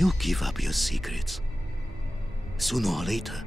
You give up your secrets. Sooner or later,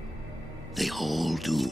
they all do.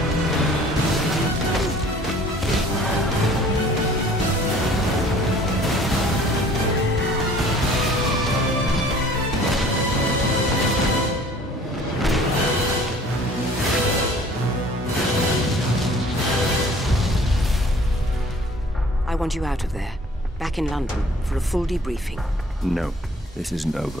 Want you out of there. Back in London for a full debriefing. No, this isn't over.